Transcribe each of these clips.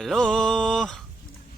ฮัลโหล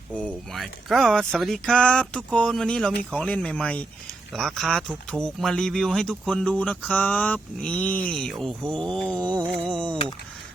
โอ้ my god สวัสดีครับทุกคนวันนี้เรามีของเล่นใหม่ ๆ ราคาถูกๆ มารีวิวให้ทุกคนดูนะครับ นี่ โอ้โห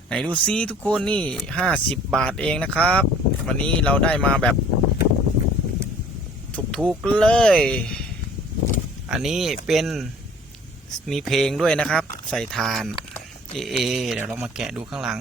ไหนดูซิทุกคนนี่ห้าสิบบาทเองนะครับ วันนี้เราได้มาแบบ ถูกๆ เลย อันนี้เป็นมีเพลงด้วยนะครับ ใส่ทาน เอเอเดี๋ยวเรามาแกะดูข้างหลัง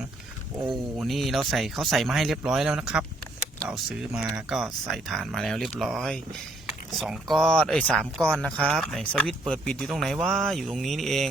โอ้นี่เราใส่เขาใส่มาให้เรียบร้อยแล้วนะครับ เราซื้อมาก็ใส่ฐานมาแล้วเรียบร้อยสองก้อนเอ้ยสามก้อนนะครับไหนสวิตช์เปิดปิดอยู่ตรงไหนวะอยู่ตรงนี้นี่เอง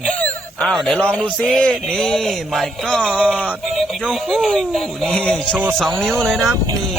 อ้าวเดี๋ยวลองดูสินี่ my god โยฮูนี่โชว์สองนิ้วเลยนะครับนี่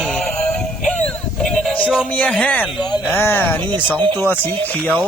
โชว์เมียแฮนอ่านี่สองตัวสีเขียว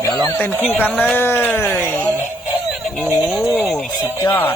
เดี๋ยวลองเต้นคู่กันเลย โอ้สุดยอด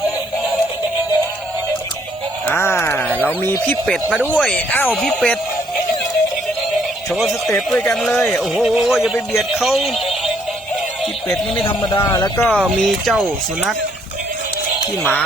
อ่า เรามีพี่เป็ดมาด้วยอ้าวพี่เป็ดโชว์สเตปด้วยกันเลย โอ้โหอย่าไปเบียดเขาพี่เป็ดนี่ไม่ธรรมดา แล้วก็มีเจ้าสุนัขที่หมา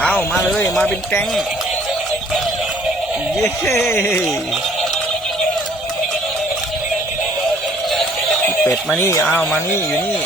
เอามาเลยมาเป็นแก๊งเย้พี่เป็ดมานี่เอามานี่อยู่นี่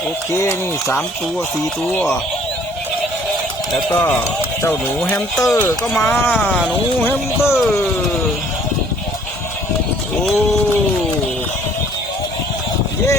โอเคนี่สามตัวสี่ตัว แล้วก็เจ้าหนูแฮมสเตอร์ก็มา หนูแฮมสเตอร์ โอ้เย้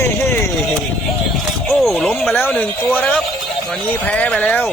โอ้ล้มไปแล้วหนึ่งตัวนะครับวันนี้แพ้ไปแล้ว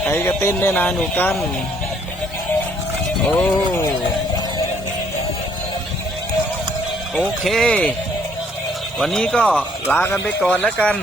ใครก็เต้นได้นานอยู่กัน โอ้โอเค วันนี้ก็ลากันไปก่อนแล้วกัน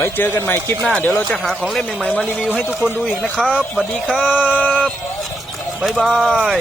ไว้เจอกันใหม่คลิปหน้า เดี๋ยวเราจะหาของเล่นใหม่ๆมารีวิวให้ทุกคนดูอีกนะครับสวัสดีครับบ๊ายบาย